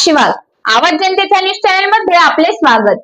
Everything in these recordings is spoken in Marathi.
साक्षीवाग आवाज जनतेच्या न्यूज चॅनलमध्ये आपले स्वागत.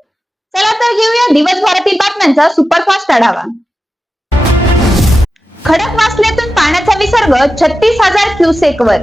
चला तर घेऊया दिवसभरातील बातम्यांचा सुपरफास्ट आढावा. खडक वासल्यातून पाण्याचा विसर्ग छत्तीस हजार क्युसेक वर.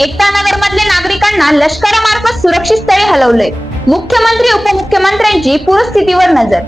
एकता नगर मधल्या नागरिकांना लष्करामार्फत सुरक्षित स्थळी हलवले. मुख्यमंत्री उपमुख्यमंत्र्यांची पूरस्थितीवर नजर.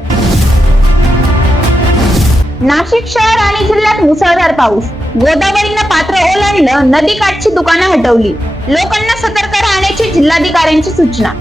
नाशिक शहर आणि जिल्ह्यात मुसळधार पाऊस. गोदावरीनं पात्र ओलांडलं नदीकाठची दुकानं हटवली. लोकांना सतर्क आणण्याची जिल्हाधिकाऱ्यांची सूचना.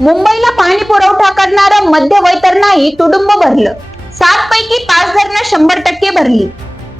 मुंबईला पाणी पुरवठा करणारं मध्य वैतरणाही तुडुंब भरलं. सात पैकी पाच धरणं शंभर टक्के भरली.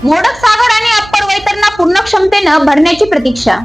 मोडक सागर आणि अप्पर वैतरणा पूर्ण क्षमतेनं भरण्याची प्रतीक्षा.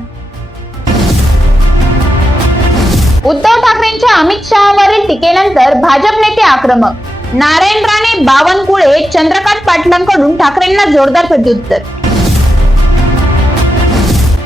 उद्धव ठाकरेंच्या अमित शहावरील टीकेनंतर भाजप नेते आक्रमक. नारायण राणे बावनकुळे चंद्रकांत पाटलांकडून ठाकरेंना जोरदार प्रत्युत्तर.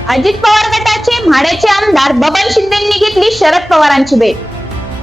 अजित पवार गटाचे म्हाड्याचे आमदार बबन शिंदेंनी घेतली शरद पवारांची भेट.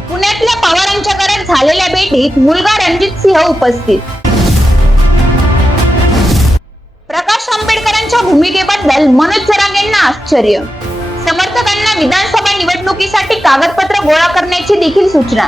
पुण्यातल्या पवारांच्या घरात झालेल्या भेटीत मुलगा रणजित सिंह उपस्थित. प्रकाश आंबेडकरांच्या भूमिकेबद्दल मनोज जरांगेंना आश्चर्य. समर्थकांना विधानसभा निवडणुकीसाठी कागदपत्र गोळा करण्याची देखील सूचना.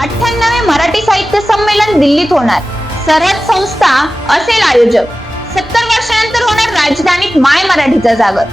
अठ्ठ्याण्णवे मराठी साहित्य संमेलन दिल्लीत होणार. सरहद संस्था असेल आयोजक. तर होणार राजधानीत माय मराठीचा जागर.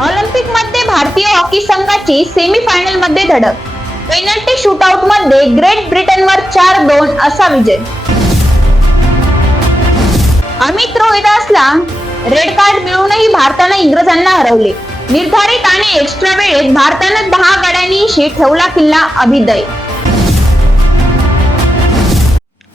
ऑलिम्पिकमध्ये भारतीय हॉकी संघाची सेमी फायनलमध्ये धडक. पेनल्टी शूटआउटमध्ये ग्रेट ब्रिटनवर चार दोन असा विजय. अमित रोहिदासला रेड कार्ड मिळूनही भारतानं इंग्रजांना हरवले. निर्धारित आणि एक्स्ट्रा वेळेत भारतानं दहा गड्यांनीशी ठेवला किल्ला अभिदय.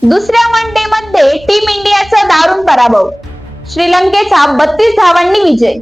दुसऱ्या वन डे मध्ये टीम इंडियाचा दारुण पराभव. श्रीलंकेचा बत्तीस धावांनी विजय.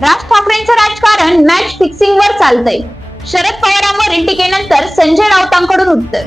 राज ठाकरेंचं राजकारण मॅच फिक्सिंग वर चालतंय. शरद पवारांवरील टीकेनंतर संजय राऊतांकडून उत्तर.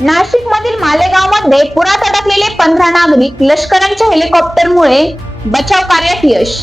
नाशिक मधील मालेगावमध्ये पुरात अडकलेले पंधरा नागरिक लष्करांच्या हेलिकॉप्टरमुळे बचाव कार्यात यश.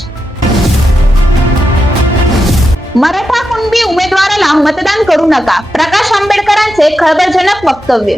मराठा कुणबी उमेदवाराला मतदान करू नका. प्रकाश आंबेडकरांचे खळबळजनक वक्तव्य.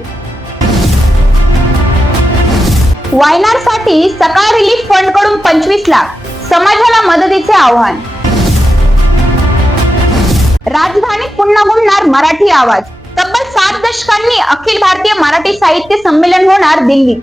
वायनाडसाठी सकाळ रिलीफ फंडकडून पंचवीस लाख. समाजाला मदतीचे आव्हान. राजधानीत पुन्हा गुंजणार मराठी आवाज. तब्बल सात दशकांनी अखिल भारतीय मराठी साहित्य संमेलन होणार दिल्लीत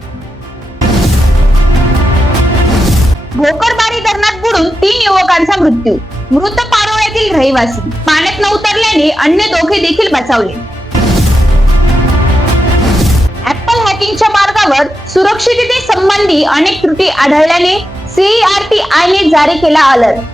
भोकरबारी धरणात बुडून तीन युवकांचा मृत्यू. मृत पारोळ्यातील रहिवासी. पाण्यात न उतरल्याने अन्य दोघे देखील बचावले. ऍपल हॅकिंगच्या मार्गावर सुरक्षिततेसंबंधी अनेक त्रुटी आढळल्याने सीईआरटीआयने जारी केला अलर्ट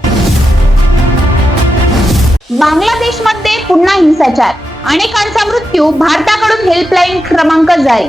बांगलादेशमध्ये पुन्हा हिंसाचार. अनेकांचा मृत्यू भारताकडून हेल्पलाईन क्रमांक जारी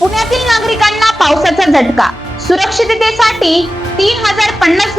पुण्यातील नागरिकांना पावसाचा झटका. सुरक्षिततेसाठी तीन हजार पन्नास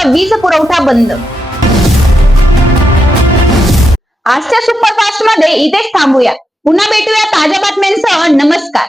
ग्राहकांचा वीज पुरवठा बंद. आजच्या सुपरफास्टमध्ये इथेच थांबूया. पुन्हा भेटूया ताज्या बातम्यांसह. नमस्कार.